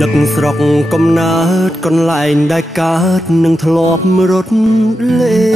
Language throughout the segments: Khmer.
នឹកស្រុកកំណើតកន្លែងដែលកើតនឹងធ្លាប់រត់លេ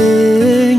ង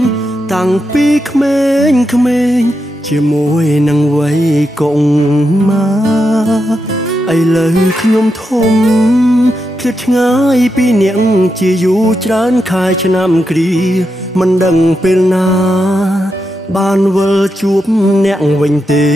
តាំងពីក្មេងក្មេង ជាមួយនឹងវ័យកុងមកឥឡូវខ្ញុំធំឃ្លាតឆ្ងាយពីអ្នកជាយូរច្រើនខែឆ្នាំគ្រាមិនដឹងពេលណា បានវិលជួបអ្នកវិញទេ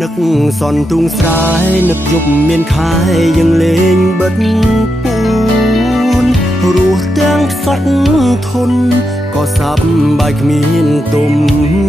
នឹកសនទូងស្រែនឹកយប់មានខែยังលេងបិទពូនរស់ទាំងខ្សត់ធនក៏សាប់បាយគ្មានទុំ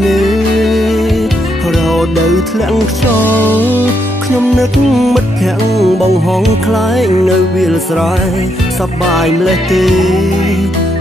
នេះរដូវធ្លាក់ខ្យល់ខ្ញុំនឹកមិត្តភក្តិបងហងខ្លែងនៅវាលស្រែសប្បាយម្លេះទេ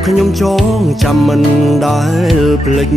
ខ្ញុំចងចាំមិនដែលភ្លេច